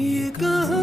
ये कहाँ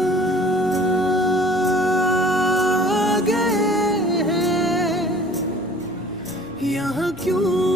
गए हैं? यहाँ क्यों